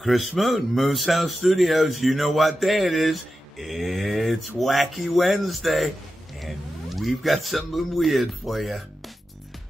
Chris Moon, Moon Sound Studios. You know what day it is. It's Wacky Wednesday, and we've got something weird for you.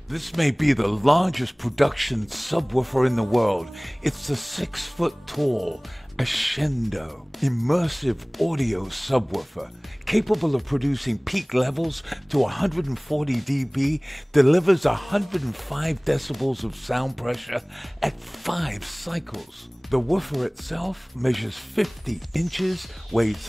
This may be the largest production subwoofer in the world. It's a six foot tall Ascendo immersive audio subwoofer capable of producing peak levels to 140 dB, delivers 105 decibels of sound pressure at 5 cycles. The woofer itself measures 50 inches, weighs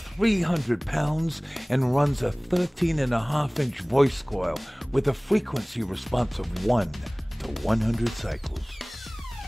300 pounds, and runs a 13.5 inch voice coil with a frequency response of 1 to 100 cycles.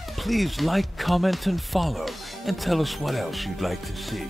Please like, comment, and follow, and tell us what else you'd like to see.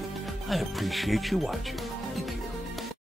I appreciate you watching.